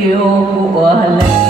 yêu của linh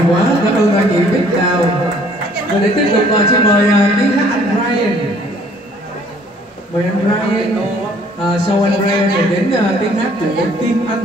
quá cảm ơn anh chị Bích Đào và để tiếp tục à, xin mời à, tiếng hát anh Ryan. Mời anh Ryan. À, sau anh Ryan thì đến à, tiếng hát của Kim Anh.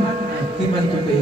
Kim Anh chuẩn bị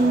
À,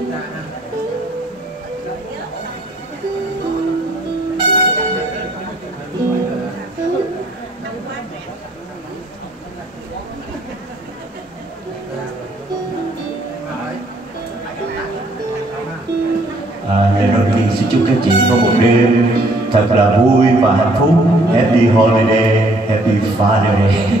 lời đầu tiên xin chúc các chị có một đêm thật là vui và hạnh phúc. Happy Holiday, Happy Father Day.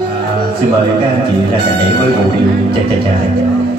À, Xin mời các anh chị ra sàn nhảy với một điệu cha cha cha.